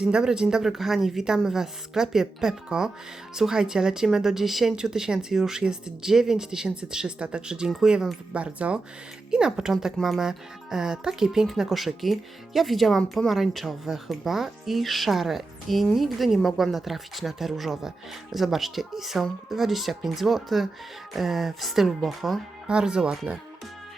Dzień dobry, dzień dobry kochani, witamy Was w sklepie Pepko. Słuchajcie, lecimy do 10 tysięcy, już jest 9300, także dziękuję Wam bardzo. I na początek mamy e, takie piękne koszyki. Ja widziałam pomarańczowe chyba i szare i nigdy nie mogłam natrafić na te różowe. Zobaczcie, i są 25 zł e, w stylu boho, bardzo ładne.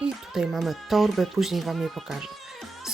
I tutaj mamy torby, później Wam je pokażę.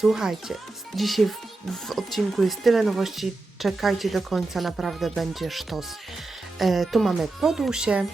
Słuchajcie, dzisiaj w, w odcinku jest tyle nowości, czekajcie do końca, naprawdę będzie sztos. E, tu mamy podusie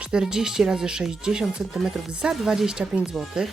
40 razy 60 cm za 25 zł.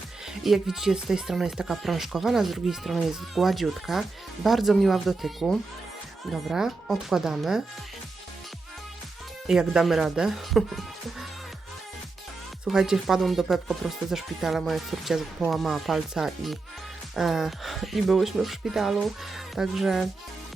I jak widzicie, z tej strony jest taka prążkowana, z drugiej strony jest gładziutka. Bardzo miła w dotyku. Dobra, odkładamy. Jak damy radę. Słuchajcie, wpadłam do Pepko prosto ze szpitala. Moja córcia połamała palca i, i byłyśmy w szpitalu. Także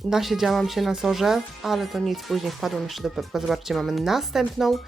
nasiedziałam się na sorze, ale to nic. Później wpadłam jeszcze do Pepko. Zobaczcie, mamy następną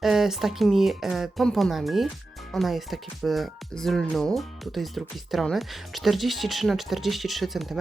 e, z takimi e, pomponami. Ona jest tak jakby z lnu, tutaj z drugiej strony. 43 na 43 cm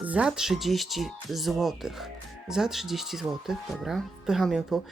za 30 złotych za 30 zł, dobra, wpycham ją tu.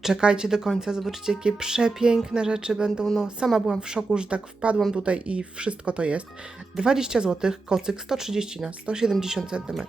Czekajcie do końca, zobaczycie jakie przepiękne rzeczy będą. No, sama byłam w szoku, że tak wpadłam tutaj i wszystko to jest. 20 zł, kocyk 130 na 170 cm.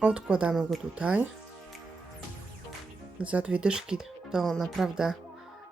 Odkładamy go tutaj. Za dwie dyszki to naprawdę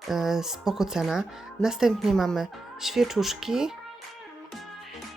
e, spoko cena. Następnie mamy świeczuszki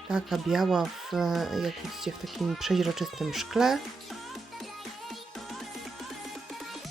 Taka biała, w, jak widzicie, w takim przeźroczystym szkle.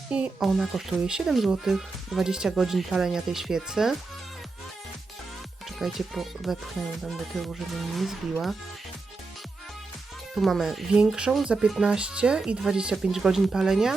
I ona kosztuje 7 zł, 20 godzin palenia tej świecy. Czekajcie, wepchnę ją tam do tyłu, żeby mnie nie zbiła. Tu mamy większą za 15 i 25 godzin palenia.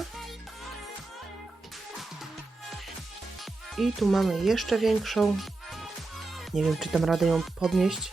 I tu mamy jeszcze większą. Nie wiem, czy dam radę ją podnieść.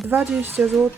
20 zł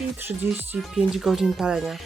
i 35 godzin palenia.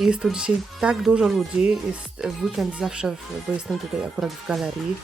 Jest tu dzisiaj tak dużo ludzi, jest w weekend zawsze, w, bo jestem tutaj akurat w galerii,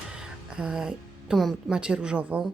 e, tu mam, macie różową,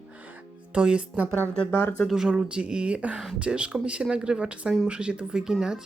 to jest naprawdę bardzo dużo ludzi i ciężko mi się nagrywa, czasami muszę się tu wyginać,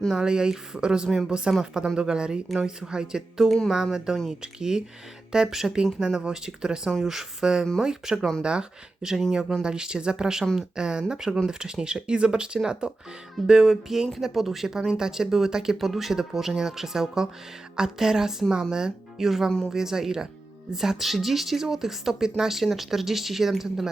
no ale ja ich rozumiem, bo sama wpadam do galerii. No i słuchajcie, tu mamy doniczki, te przepiękne nowości, które są już w moich przeglądach. Jeżeli nie oglądaliście, zapraszam e, na przeglądy wcześniejsze. I zobaczcie na to, były piękne podusie, pamiętacie? Były takie podusie do położenia na krzesełko, a teraz mamy, już Wam mówię za ile? Za 30 zł, 115 na 47 cm,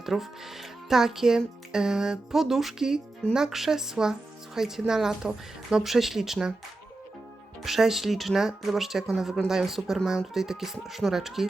takie e, poduszki na krzesła. Słuchajcie, na lato, no prześliczne prześliczne. Zobaczcie, jak one wyglądają super. Mają tutaj takie sznureczki.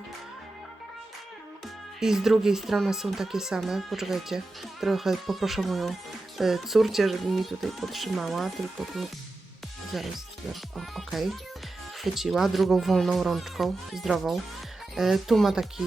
I z drugiej strony są takie same. Poczekajcie, trochę poproszę moją y, córcię, żeby mi tutaj potrzymała. Tylko tu zaraz, zaraz. O, okej. Okay. Chwyciła drugą wolną rączką, zdrową. Y, tu ma taki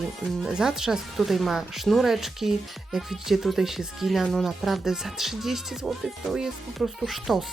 y, zatrzask, tutaj ma sznureczki. Jak widzicie, tutaj się zgina. No naprawdę za 30 zł to jest po prostu sztos.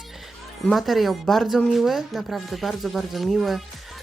Materiał bardzo miły, naprawdę bardzo, bardzo miły.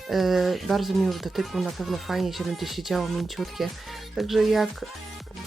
Yy, bardzo miły w dotyku, na pewno fajnie się będzie siedziało, mięciutkie. Także jak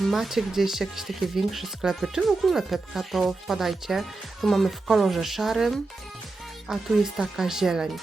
macie gdzieś jakieś takie większe sklepy, czy w ogóle Pepka, to wpadajcie. Tu mamy w kolorze szarym, a tu jest taka zieleń.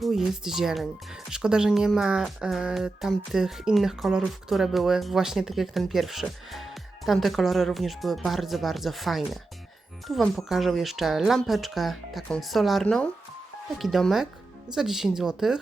Tu jest zieleń. Szkoda, że nie ma e, tamtych innych kolorów, które były właśnie tak jak ten pierwszy. Tamte kolory również były bardzo, bardzo fajne. Tu Wam pokażę jeszcze lampeczkę taką solarną. Taki domek za 10 zł.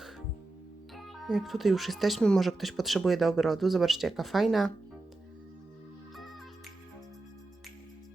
Jak tutaj już jesteśmy, może ktoś potrzebuje do ogrodu. Zobaczcie, jaka fajna.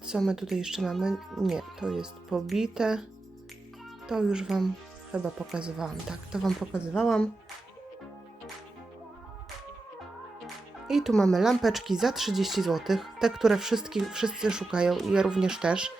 Co my tutaj jeszcze mamy? Nie, to jest pobite. To już Wam chyba pokazywałam. Tak, to Wam pokazywałam. I tu mamy lampeczki za 30 zł, te, które wszyscy, wszyscy szukają i ja również też.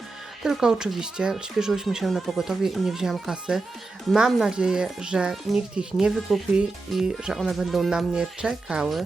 Tylko oczywiście śpieszyłyśmy się na pogotowie i nie wzięłam kasy. Mam nadzieję, że nikt ich nie wykupi i że one będą na mnie czekały.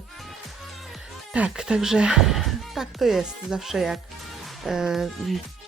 Tak, także tak to jest. Zawsze jak e,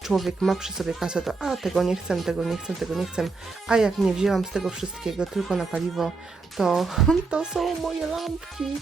człowiek ma przy sobie kasę, to a tego nie chcę, tego nie chcę, tego nie chcę. A jak nie wzięłam z tego wszystkiego tylko na paliwo, to to są moje lampki.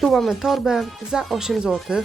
Tu mamy torbę za 8 zł.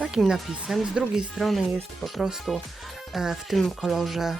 takim napisem. Z drugiej strony jest po prostu e, w tym kolorze,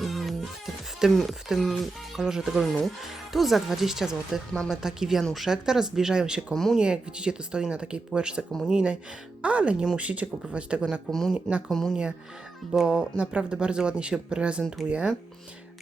mm, w tym, w tym, kolorze tego lnu. Tu za 20 zł mamy taki wianuszek. Teraz zbliżają się komunie. Jak widzicie, to stoi na takiej półeczce komunijnej, ale nie musicie kupować tego na, komunie, na komunię, bo naprawdę bardzo ładnie się prezentuje.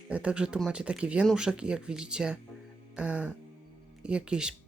E, Także tu macie taki wianuszek i jak widzicie, e, jakieś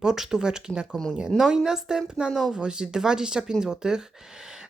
pocztóweczki na komunię. No i następna nowość, 25 zł.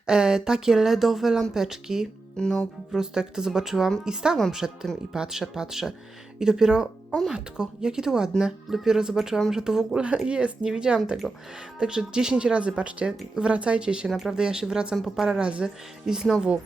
E, takie LEDowe lampeczki. No po prostu jak to zobaczyłam i stałam przed tym i patrzę, patrzę. I dopiero, o matko, jakie to ładne. Dopiero zobaczyłam, że to w ogóle jest, nie widziałam tego. Także 10 razy, patrzcie, wracajcie się, naprawdę ja się wracam po parę razy i znowu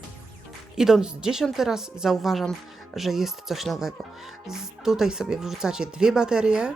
idąc dziesiąty raz zauważam, że jest coś nowego. Z, tutaj sobie wrzucacie dwie baterie,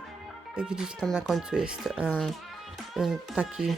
jak widzicie tam na końcu jest e, e, taki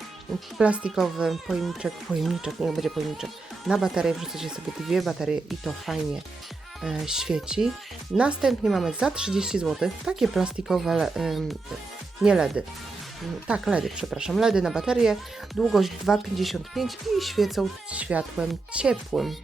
plastikowy pojemniczek, pojemniczek, nie będzie pojemniczek. Na baterię wrzucacie sobie dwie baterie i to fajnie e, świeci. Następnie mamy za 30 zł takie plastikowe, em, nie LEDy. Mm, Tak, LEDy, przepraszam, LEDy na baterię, długość 2,55 i świecą światłem ciepłym.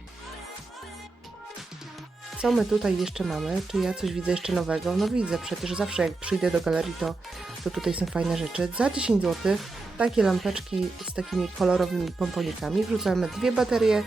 Co my tutaj jeszcze mamy? Czy ja coś widzę jeszcze nowego? No widzę, przecież zawsze jak przyjdę do galerii, to, to tutaj są fajne rzeczy. Za 10 zł takie lampeczki z takimi kolorowymi pomponikami. Wrzucamy dwie baterie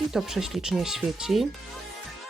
i to prześlicznie świeci.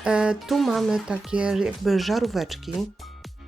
E, tu mamy takie jakby żaróweczki.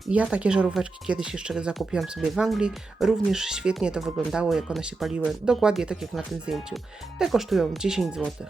Ja takie żaróweczki kiedyś jeszcze zakupiłam sobie w Anglii. Również świetnie to wyglądało, jak one się paliły. Dokładnie tak jak na tym zdjęciu. Te kosztują 10 zł.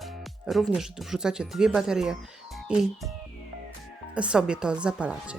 Również wrzucacie dwie baterie i sobie to zapalacie.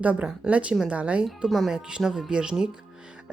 Dobra, lecimy dalej. Tu mamy jakiś nowy bieżnik.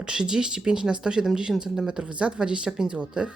35 na 170 cm za 25 zł.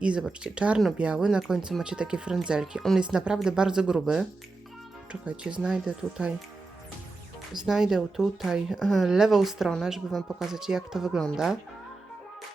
I zobaczcie, czarno-biały, na końcu macie takie frędzelki. On jest naprawdę bardzo gruby. Czekajcie, znajdę tutaj. Znajdę tutaj lewą stronę, żeby Wam pokazać, jak to wygląda.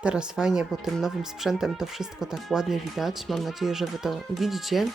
Teraz fajnie, bo tym nowym sprzętem to wszystko tak ładnie widać. Mam nadzieję, że Wy to widzicie.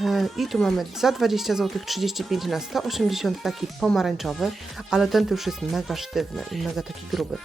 E, I tu mamy za 20 zł 35 na 180 taki pomarańczowy, ale ten już jest mega sztywny i mega taki gruby.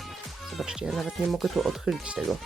Zobaczcie, ja nawet nie mogę tu odchylić tego.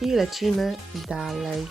I lecimy dalej.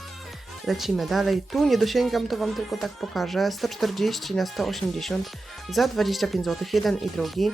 Lecimy dalej. Tu nie dosięgam, to Wam tylko tak pokażę. 140 na 180 za 25 zł, jeden i drugi.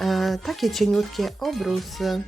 E, takie cieniutkie obrusy.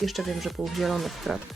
Jeszcze wiem, że był zielony w kratkę.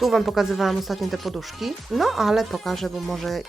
Tu Wam pokazywałam ostatnio te poduszki, no ale pokażę, bo może yy,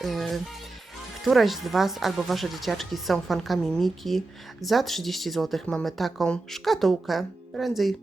któraś z Was albo Wasze dzieciaczki są fankami Miki. Za 30 zł mamy taką szkatułkę. Prędzej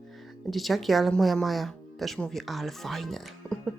dzieciaki, ale moja Maja też mówi, ale fajne.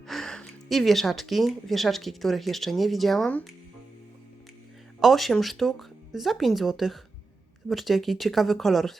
I wieszaczki, wieszaczki, których jeszcze nie widziałam. 8 sztuk za 5 zł. Zobaczcie, jaki ciekawy kolor.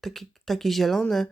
Taki, taki zielony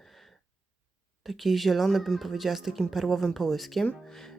taki zielony, bym powiedziała, z takim perłowym połyskiem.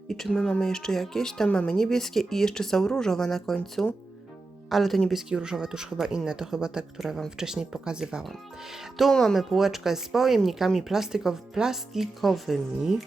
I czy my mamy jeszcze jakieś? Tam mamy niebieskie i jeszcze są różowe na końcu. Ale te niebieskie i różowe to już chyba inne, to chyba te, które Wam wcześniej pokazywałam. Tu mamy półeczkę z pojemnikami plastikow plastikowymi.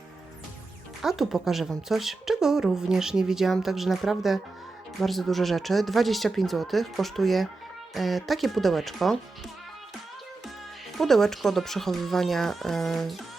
A tu pokażę Wam coś, czego również nie widziałam, także naprawdę bardzo duże rzeczy. 25 zł kosztuje e, takie pudełeczko. Pudełeczko do przechowywania e,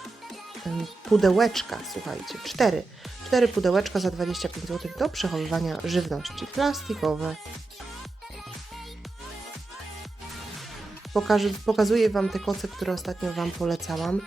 pudełeczka, słuchajcie, cztery. Cztery pudełeczka za 25 zł do przechowywania żywności. Plastikowe. Pokażę, pokazuję Wam te koce, które ostatnio Wam polecałam.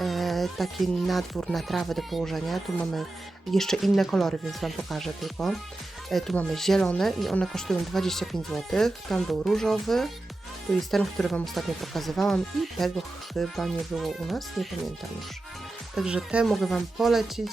E, taki nadwór na trawę do położenia. Tu mamy jeszcze inne kolory, więc Wam pokażę tylko. E, tu mamy zielone i one kosztują 25 zł. Tam był różowy. Tu jest ten, który Wam ostatnio pokazywałam i tego chyba nie było u nas, nie pamiętam już. Także te mogę Wam polecić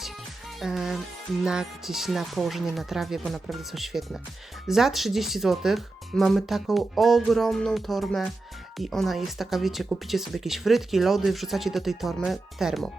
e, na gdzieś na położenie na trawie, bo naprawdę są świetne. Za 30 zł mamy taką ogromną torbę i ona jest taka, wiecie, kupicie sobie jakieś frytki, lody, wrzucacie do tej torby termo.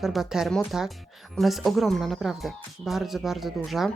Torba termo, tak. Ona jest ogromna, naprawdę. Bardzo, bardzo duża.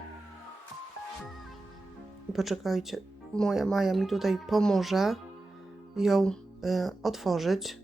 I poczekajcie, moja Maja mi tutaj pomoże ją y, otworzyć.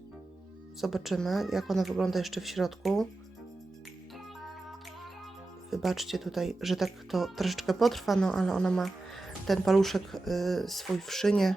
Zobaczymy, jak ona wygląda jeszcze w środku. Wybaczcie tutaj, że tak to troszeczkę potrwa, no ale ona ma ten paluszek y, swój w szynie,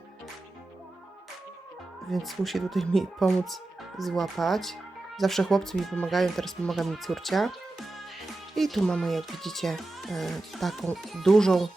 więc musi tutaj mi pomóc złapać. Zawsze chłopcy mi pomagają, teraz pomaga mi córcia. I tu mamy, jak widzicie, e, taką dużą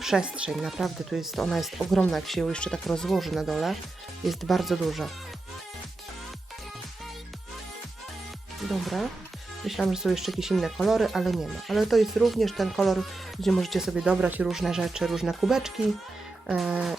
przestrzeń. Naprawdę tu jest, ona jest ogromna, jak się ją jeszcze tak rozłoży na dole. Jest bardzo duża. Dobra. Myślałam, że są jeszcze jakieś inne kolory, ale nie ma. Ale to jest również ten kolor, gdzie możecie sobie dobrać różne rzeczy, różne kubeczki e,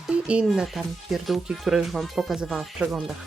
i inne tam pierdółki, które już Wam pokazywałam w przeglądach.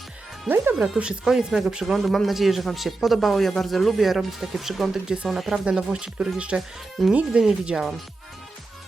No i dobra, to już jest koniec mojego przeglądu. Mam nadzieję, że Wam się podobało. Ja bardzo lubię robić takie przeglądy, gdzie są naprawdę nowości, których jeszcze nigdy nie widziałam.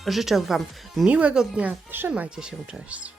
Życzę Wam miłego dnia. Trzymajcie się, cześć.